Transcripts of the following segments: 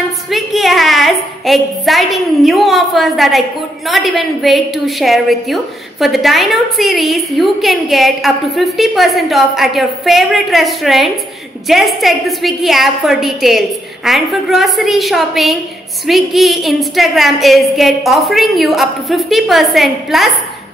everyone, Swiggy has exciting new offers that I could not even wait to share with you. For the Dine Out series, you can get up to 50% off at your favorite restaurants. Just check the Swiggy app for details. And for grocery shopping, Swiggy Instamart is get offering you up to 50% plus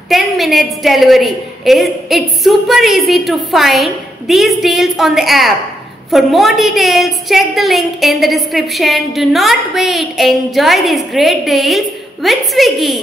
10 minutes delivery. It's super easy to find these deals on the app. For more details, check the link in the description. Do not wait. Enjoy these great deals with Swiggy.